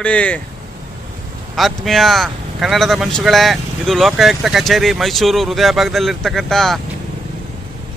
ನೋಡಿ, ಆತ್ಮೀಯ ಕನ್ನಡದ ಮನುಷ್ಯಗಳೇ ಇದು ಲೋಕಾಯುಕ್ತ ಕಚೇರಿ ಮೈಸೂರು ಹೃದಯ ಭಾಗದಲ್ಲಿರ್ತಕ್ಕಂಥ,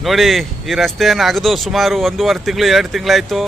ನೋಡಿ, ಈ ರಸ್ತೆಯನ್ನು ಅಗದು ಸುಮಾರು ಒಂದೂವರೆ ತಿಂಗಳು, ಎರಡು ತಿಂಗಳಾಯಿತು.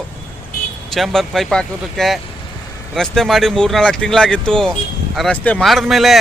ಚೇಂಬರ್ ಪೈಪ್ ಹಾಕೋದಕ್ಕೆ ರಸ್ತೆ ಮಾಡಿ ಮೂರ್ನಾಲ್ಕು ತಿಂಗಳಾಗಿತ್ತು. ಆ ರಸ್ತೆ ಮಾಡಿದ್ಮೇಲೆ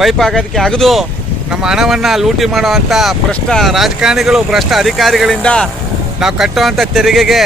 ಪೈಪ್ ಹಾಕೋದಕ್ಕೆ ಅಗದು ನಮ್ಮ ಹಣವನ್ನು ಲೂಟಿ ಮಾಡುವಂಥ ಭ್ರಷ್ಟ ರಾಜಕಾರಣಿಗಳು, ಭ್ರಷ್ಟ ಅಧಿಕಾರಿಗಳಿಂದ ನಾವು ಕಟ್ಟುವಂಥ ತೆರಿಗೆಗೆ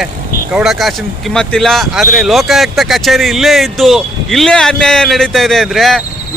ಕೌಡ ಕಾಸಿನ ಕಿಮ್ಮತ್ತಿಲ್ಲ, ಆದರೆ ಲೋಕಾಯುಕ್ತ ಕಚೇರಿ ಇಲ್ಲೇ ಇದ್ದು, ಇಲ್ಲೇ ಅನ್ಯಾಯ ನಡೀತಾ ಇದೆ ಅಂದರೆ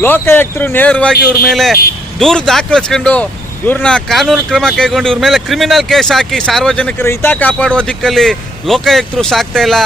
ಲೋಕಾಯುಕ್ತರು ನೇರವಾಗಿ ಇವ್ರ ಮೇಲೆ ದೂರು ದಾಖಲಿಸ್ಕೊಂಡು ಇವ್ರನ್ನ ಕಾನೂನು ಕ್ರಮ ಕೈಗೊಂಡು ಇವ್ರ ಮೇಲೆ ಕ್ರಿಮಿನಲ್ ಕೇಸ್ ಹಾಕಿ ಸಾರ್ವಜನಿಕರ ಹಿತ ಕಾಪಾಡುವ ದಿಕ್ಕಲ್ಲಿ ಲೋಕಾಯುಕ್ತರು ಸಾಕ್ತಾ ಇಲ್ಲ.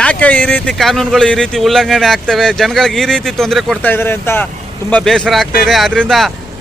ಯಾಕೆ ಈ ರೀತಿ ಕಾನೂನುಗಳು ಈ ರೀತಿ ಉಲ್ಲಂಘನೆ ಆಗ್ತವೆ? ಜನಗಳಿಗೆ ಈ ರೀತಿ ತೊಂದರೆ ಕೊಡ್ತಾ ಇದ್ದಾರೆ ಅಂತ ತುಂಬ ಬೇಸರ ಆಗ್ತಾ ಇದೆ. ಆದ್ದರಿಂದ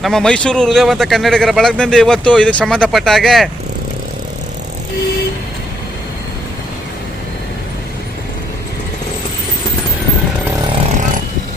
ನಮ್ಮ ಮೈಸೂರು ಹೃದಯವಂತ ಕನ್ನಡಿಗರ ಬಳಗದಿಂದ ಇವತ್ತು ಇದಕ್ಕೆ ಸಂಬಂಧಪಟ್ಟ ಹಾಗೆ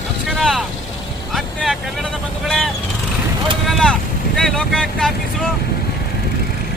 ನಮಸ್ಕಾರ ಆತ್ಮೀಯ ಕನ್ನಡದ ಬಂಧುಗಳೇ ನೋಡಿದ್ರಲ್ಲ ಇದೇ ಲೋಕಾಯುಕ್ತ ಆಫೀಸು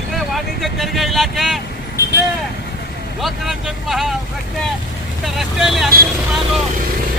ಇದೇ ವಾಣಿಜ್ಯ ತೆರಿಗೆ ಇಲಾಖೆ ಲೋಕರಂಜನ್ ರಸ್ತೆ ಇಂಥ ರಸ್ತೆಯಲ್ಲಿ ಅತಿ ಸುಮಾರು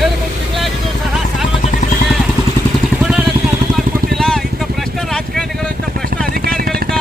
ಏಳು ಮೂರು ತಿಂಗಳಾಗಿದ್ದು ಸಹ ಸಾರ್ವಜನಿಕರಿಗೆ ಓಡಾಡಕ್ಕೆ ಅನುವು ಮಾಡಿಕೊಟ್ಟಿಲ್ಲ ಇಂಥ ಭ್ರಷ್ಟ ರಾಜಕಾರಣಿಗಳು, ಇಂಥ ಭ್ರಷ್ಟ ಅಧಿಕಾರಿಗಳಿಂದ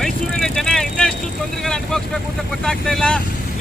ಮೈಸೂರಿನ ಜನ ಇನ್ನಷ್ಟು ತೊಂದರೆಗಳು ಅನುಭವಿಸ್ಬೇಕು ಅಂತ ಗೊತ್ತಾಗ್ತಾ ಇಲ್ಲ.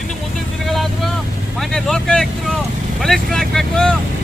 ಇನ್ನು ಮುಂದಿನ ದಿನಗಳಾದರೂ ಮಾನ್ಯ ಲೋಕಾಯುಕ್ತರು ಬಲಿಷ್ಠರಾಗಬೇಕು.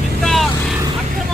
ಇಂಥ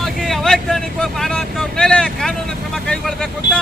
ಅಕ್ರಮವಾಗಿ ಅವೈಜ್ಞಾನಿಕವಾಗಿ ಮಾಡುವಂತವ್ರ ಮೇಲೆ ಕಾನೂನು ಕ್ರಮ ಕೈಗೊಳ್ಳಬೇಕು ಅಂತ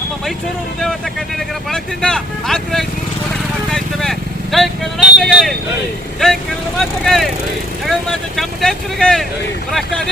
ನಮ್ಮ ಮೈಸೂರು ಹೃದಯವಂತ ಕನ್ನಡಿಗರ ಬಳಕದಿಂದ ಆಗ್ರಹಿಸಿ ಮಾಡ್ತಾ ಇದ್ದೇವೆ. ಜೈ ಕನ್ನಡ ಜೈ ಕನ್ನಡ ಮಾತೆಗೆ, ಜಗನ್ಮಾತೆ ಚಾಮುಂಡೇಶ್ವರಿಗೆ ಭ್ರಷ್ಟ ಅಧಿಕಾರಿ